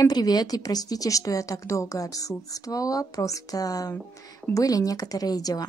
Всем привет и простите, что я так долго отсутствовала, просто были некоторые дела.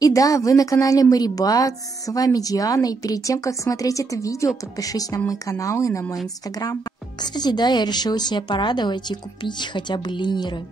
И да, вы на канале Марибат, с вами Диана, и перед тем, как смотреть это видео, подпишись на мой канал и на мой инстаграм. Кстати, да, я решила себя порадовать и купить хотя бы линеры.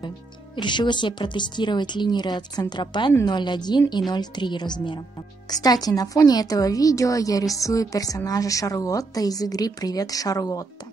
Решила себе протестировать линеры от Центропен 0.1 и 0.3 размера. Кстати, на фоне этого видео я рисую персонажа Шарлотта из игры «Привет, Шарлотта».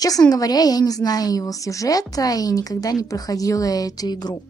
Честно говоря, я не знаю его сюжета и никогда не проходила эту игру.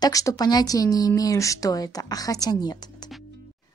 Так что понятия не имею, что это, а хотя нет.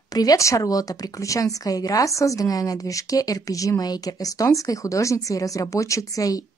Привет, Шарлотта, приключенская игра, созданная на движке RPG Maker эстонской художницей и разработчицей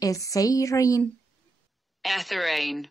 Эссейрейн. Эtherain.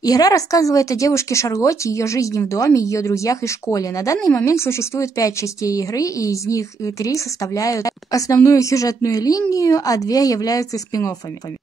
Игра рассказывает о девушке Шарлотте, ее жизни в доме, ее друзьях и школе. На данный момент существует пять частей игры, и из них три составляют основную сюжетную линию, а две являются спин -оффами.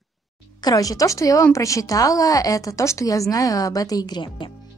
Короче, то, что я вам прочитала, это то, что я знаю об этой игре.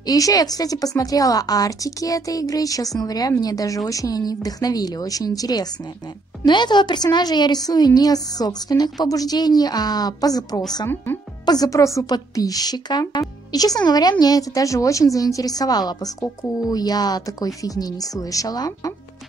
И еще я, кстати, посмотрела артики этой игры, честно говоря, мне даже очень они вдохновили, очень интересные. Но этого персонажа я рисую не с собственных побуждений, а по запросам, по запросу подписчика. И, честно говоря, меня это даже очень заинтересовало, поскольку я такой фигни не слышала.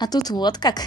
А тут вот как.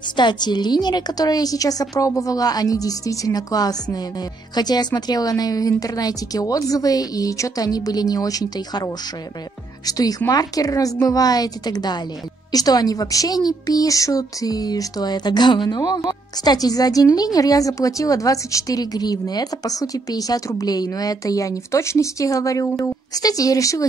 Кстати, линеры, которые я сейчас опробовала, они действительно классные. Хотя я смотрела на в интернете отзывы, и что-то они были не очень-то и хорошие. Что их маркер размывает и так далее и что они вообще не пишут, и что это говно. Кстати, за один линер я заплатила 24 гривны, это по сути 50 рублей, но это я не в точности говорю. Кстати, я решила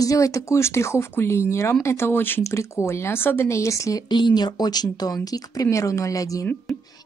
сделать такую штриховку линером, это очень прикольно, особенно если линер очень тонкий, к примеру 0,1.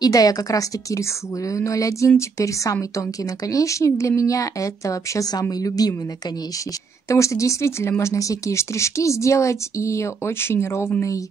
И да, я как раз таки рисую 0,1, теперь самый тонкий наконечник для меня, это вообще самый любимый наконечник. Потому что действительно можно всякие штришки сделать и очень ровный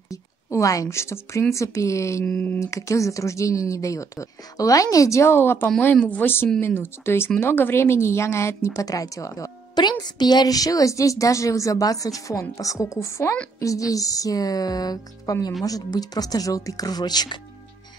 line, что в принципе никаких затруднений не дает. Line я делала, по-моему, 8 минут, то есть много времени я на это не потратила. Принципе, я решила здесь даже забацать фон, поскольку фон здесь, э, как по мне, может быть просто желтый кружочек.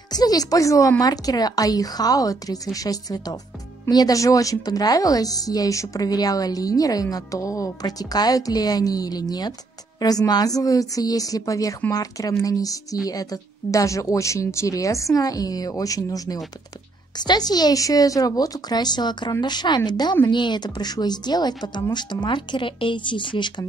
Кстати, использовала маркеры Aihao 36 цветов. Мне даже очень понравилось. Я еще проверяла линеры на то, протекают ли они или нет. Размазываются, если поверх маркером нанести. Это даже очень интересно и очень нужный опыт. Кстати, я еще эту работу красила карандашами. Да, мне это пришлось сделать, потому что маркеры эти слишком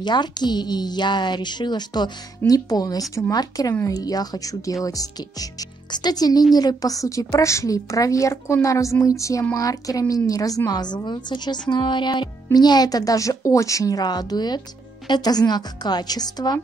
яркие, и я решила, что не полностью маркерами я хочу делать скетч. Кстати, линеры, по сути, прошли проверку на размытие маркерами, не размазываются, честно говоря. Меня это даже очень радует. Это знак качества.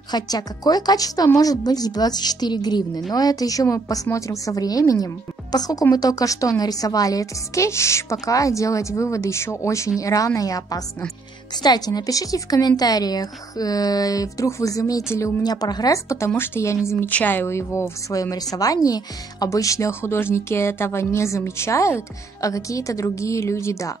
Хотя какое качество может быть в 24 гривны, но это еще мы посмотрим со временем. Поскольку мы только что нарисовали этот скетч, пока делать выводы еще очень рано и опасно. Кстати, напишите в комментариях, э, вдруг вы заметили у меня прогресс, потому что я не замечаю его в своем рисовании. Обычно художники этого не замечают, а какие-то другие люди да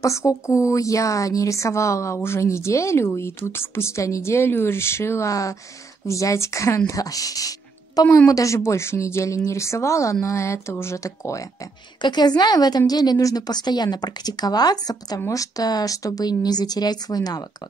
поскольку я не рисовала уже неделю, и тут спустя неделю решила взять карандаш. По-моему, даже больше недели не рисовала, но это уже такое. Как я знаю, в этом деле нужно постоянно практиковаться, потому что, чтобы не затерять свой навык.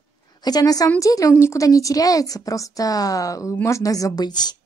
Хотя на самом деле он никуда не теряется, просто можно забыть.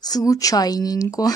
Случайненько.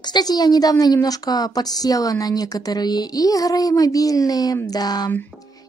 Кстати, я недавно немножко подсела на некоторые игры мобильные, да.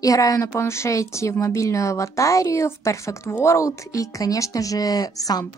Играю на планшете в мобильную аватарию, в Perfect World и, конечно же, Samp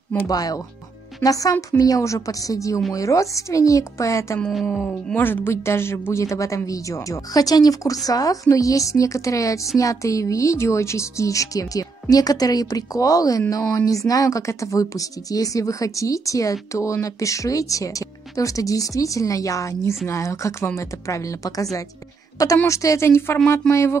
Mobile. На Самп меня уже подсадил мой родственник, поэтому, может быть, даже будет об этом видео. Хотя не в курсах, но есть некоторые отснятые видео, частички, некоторые приколы, но не знаю, как это выпустить. Если вы хотите, то напишите, потому что действительно я не знаю, как вам это правильно показать. Потому что это не формат моего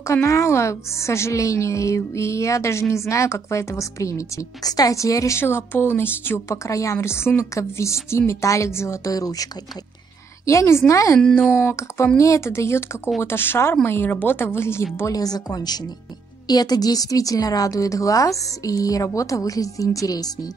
канала, к сожалению, и, и я даже не знаю, как вы это воспримете. Кстати, я решила полностью по краям рисунка ввести металлик золотой ручкой. Я не знаю, но, как по мне, это дает какого-то шарма, и работа выглядит более законченной. И это действительно радует глаз, и работа выглядит интересней.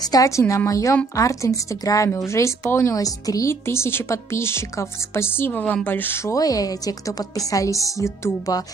Кстати, на моем арт-инстаграме уже исполнилось 3000 подписчиков. Спасибо вам большое, те, кто подписались с ютуба,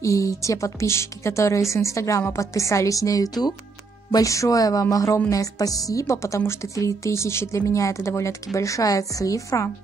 и те подписчики, которые с инстаграма подписались на ютуб. Большое вам огромное спасибо, потому что 3000 для меня это довольно-таки большая цифра.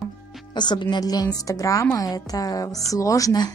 Особенно для Инстаграма это сложно.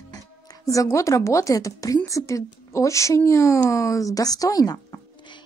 За год работы это, в принципе, очень э, достойно.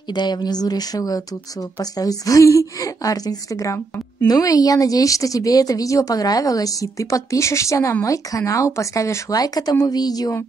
И да, я внизу решила тут поставить свой арт-инстаграм. Ну и я надеюсь, что тебе это видео понравилось, и ты подпишешься на мой канал, поставишь лайк этому видео,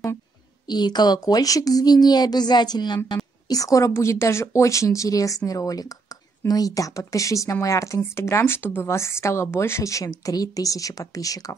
и колокольчик звени обязательно. И скоро будет даже очень интересный ролик. Ну и да, подпишись на мой арт-инстаграм, чтобы вас стало больше, чем 3000 подписчиков.